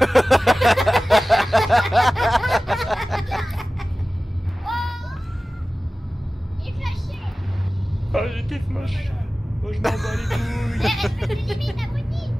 Ah, j'étais moche. Oh, je m'en bats les couilles. Mais limites, abruti.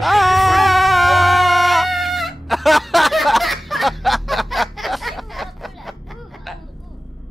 Ah ah.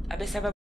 ah ben ça va.